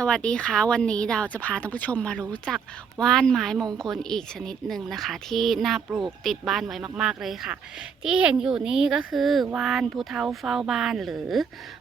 สวัสดีค่ะวันนี้ดาวจะพาท่านผู้ชมมารู้จักว่านไม้มงคลอีกชนิดหนึ่งนะคะ ที่น่าปลูกติดบ้านไว้มาก ๆเลยค่ะ ที่เห็นอยู่นี่ก็คือว่านผู้เฒ่าเฝ้าบ้านหรือ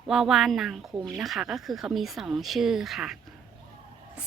ว่าว่านนางคุ้มนะคะ ก็คือเขามีสองชื่อค่ะ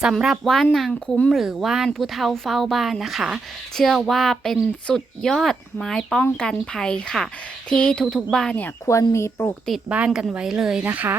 สำหรับว่านนางคุ้มหรือว่านผู้เฒ่าเฝ้าบ้านนะคะ เชื่อว่าเป็นสุดยอดไม้ป้องกันภัยค่ะ ที่ทุกๆบ้านเนี่ยควรมีปลูกติดบ้านกันไว้เลยนะคะ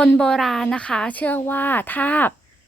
คนโบราณนะคะ เชื่อว่าถ้า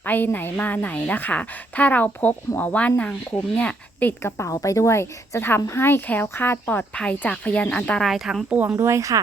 ไปไหนมาไหนนะคะ ถ้าเราพกหัวว่านนางคุ้มเนี่ยติดกระเป๋าไปด้วย จะทำให้แคล้วคลาดปลอดภัยจากพยันอันตรายทั้งปวงด้วยค่ะ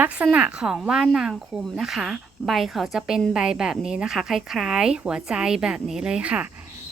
ลักษณะของว่านนางคุ้มนะคะ ใบเขาจะเป็นใบแบบนี้นะคะ คล้ายๆ หัวใจแบบนี้เลยค่ะ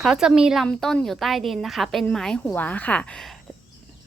เขาจะมีลำต้นอยู่ใต้ดินนะคะ เป็นไม้หัวค่ะ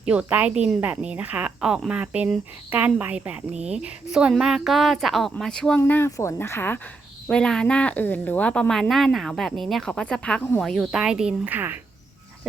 อยู่ใต้ดินแบบนี้นะคะ ออกมาเป็นก้านใบแบบนี้ ส่วนมากก็จะออกมาช่วงหน้าฝนนะคะ เวลาหน้าอื่นหรือว่าประมาณหน้าหนาวแบบนี้เนี่ยเขาก็จะพักหัวอยู่ใต้ดินค่ะ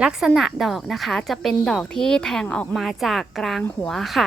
ลักษณะดอกนะคะจะเป็นดอกที่แทงออกมาจากกลางหัวค่ะ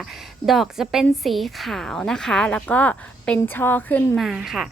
ดอกจะเป็นสีขาวนะคะ แล้วก็เป็นช่อขึ้นมาค่ะ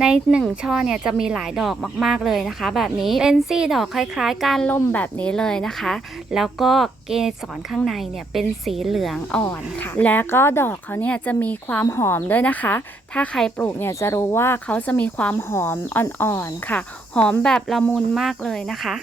ในหนึ่งช่อเนี่ยจะมีหลายดอกมากๆเลยนะคะ แบบนี้เป็นซี่ดอกคล้ายๆก้านล่มแบบนี้เลยนะคะ แล้วก็เกสรข้างในเนี่ยเป็นสีเหลืองอ่อนค่ะ แล้วก็ดอกเขาเนี่ยจะมีความหอมด้วยนะคะ ถ้าใครปลูกเนี่ยจะรู้ว่าเขาจะมีความหอมอ่อนๆค่ะ หอมแบบละมุนมากเลยนะคะ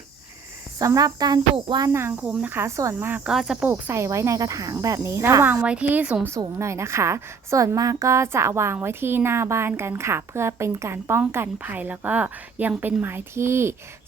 สำหรับการปลูกว่านนางคุ้มนะคะ ส่วนมากก็จะปลูกใส่ไว้ในกระถางแบบนี้แล้ววางไว้ที่สูงๆหน่อยนะคะ ส่วนมากก็จะวางไว้ที่หน้าบ้านกันค่ะ เพื่อเป็นการป้องกันภัยแล้วก็ยังเป็นไม้ที่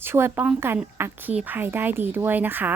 ช่วยป้องกันอัคคีภัยได้ดีด้วยนะคะ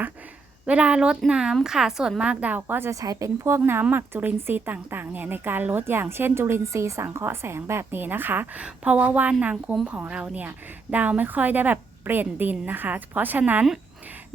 เวลาลดน้ำค่ะ ส่วนมากดาวก็จะใช้เป็นพวกน้ำหมักจุลินทรีย์ต่างๆเนี่ยในการลดอย่างเช่นจุลินทรีย์สังเคราะห์แสงแบบนี้นะคะ เพราะว่าว่านนางคุ้มของเราเนี่ยดาวไม่ค่อยได้แบบ เปลี่ยนดินนะคะ เพราะฉะนั้น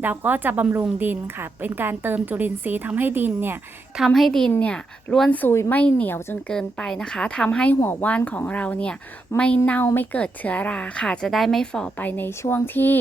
เดาก็จะบำรุงดินค่ะ เป็นการเติมจุลินทรีย์ทำให้ดินเนี่ยทำให้ดินเนี่ยร่วนซุยไม่เหนียวจนเกินไปนะคะทำให้หัวว่านของเราเนี่ยไม่เน่าไม่เกิดเชื้อราค่ะ จะได้ไม่ฝ่อไปในช่วงที่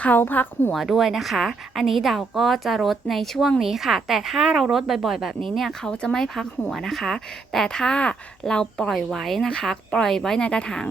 เขาพักหัวด้วยนะคะ อันนี้ดาวก็จะรดในช่วงนี้ค่ะ แต่ถ้าเรารดบ่อยๆ แบบนี้เนี่ยเขาจะไม่พักหัวนะคะ แต่ถ้าเราปล่อยไว้นะคะ ปล่อยไว้ในกระถาง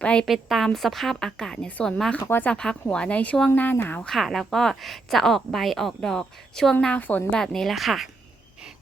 ไปไปตามสภาพอากาศเนี่ยส่วนมากเขาก็จะพักหัวในช่วงหน้าหนาวค่ะ แล้วก็จะออกใบออกดอกช่วงหน้าฝนแบบนี้แหละค่ะ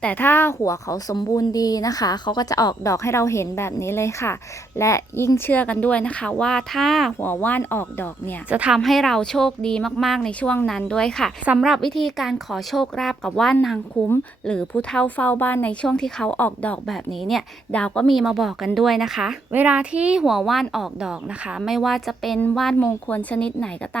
แต่ถ้าหัวเขาสมบูรณ์ดีนะคะ เขาก็จะออกดอกให้เราเห็นแบบนี้เลยค่ะ และยิ่งเชื่อกันด้วยนะคะ ว่าถ้าหัวว่านออกดอกเนี่ย จะทำให้เราโชคดีมากๆในช่วงนั้นด้วยค่ะสำหรับวิธีการขอโชคลาภกับว่านนางคุ้ม หรือผู้เฒ่าเฝ้าบ้านในช่วงที่เขาออกดอกแบบนี้เนี่ย ดาวก็มีมาบอกกันด้วยนะคะ เวลาที่หัวว่านออกดอกนะคะ ไม่ว่าจะเป็นว่านมงคลชนิดไหนก็ต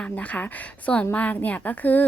ามนะคะ ส่วนมากเนี่ยก็คือ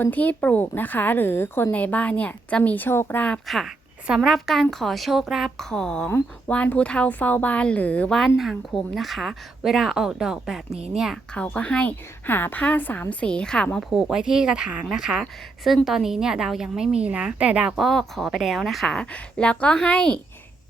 คนที่ปลูกนะคะ หรือคนในบ้านเนี่ยจะมีโชคลาภค่ะสำหรับการขอโชคลาภของว่านผู้เฒ่าเฝ้าบ้านหรือว่านหางคุ้มนะคะ เวลาออกดอกแบบนี้เนี่ยเขาก็ให้หาผ้าสามสีค่ะมาผูกไว้ที่กระถางนะคะ ซึ่งตอนนี้เนี่ยดาวยังไม่มีนะ แต่ดาวก็ขอไปแล้วนะคะ แล้วก็ให้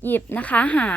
หยิบนะคะหา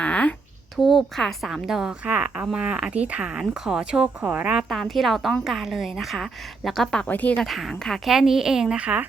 ทูบค่ะสามดอกค่ะ เอามาอธิษฐานขอโชคขอราบตามที่เราต้องการเลยนะคะ แล้วก็ปักไว้ที่กระถางค่ะ แค่นี้เองนะคะ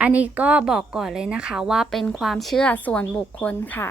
อันนี้ก็บอกก่อนเลยนะคะว่าเป็นความเชื่อส่วนบุคคลค่ะ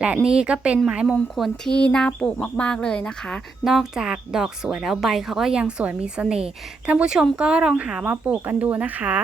และนี่ก็เป็นไม้มงคลที่น่าปลูกมากๆเลยนะคะ นอกจากดอกสวยแล้วใบเขาก็ยังสวยมีเสน่ห์ท่านผู้ชมก็ลองหามาปลูกกันดูนะคะ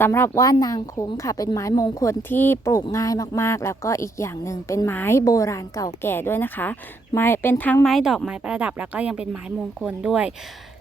สำหรับว่านนางคุ้งค่ะ เป็นไม้มงคลที่ปลูกง่ายมากๆ แล้วก็อีกอย่างหนึ่งเป็นไม้โบราณเก่าแก่ด้วยนะคะ ไม้เป็นทั้งไม้ดอกไม้ประดับ แล้วก็ยังเป็นไม้มงคลด้วย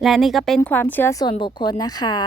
และนี่ก็เป็นความเชื่อส่วนบุคคลนะคะ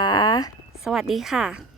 สวัสดีค่ะ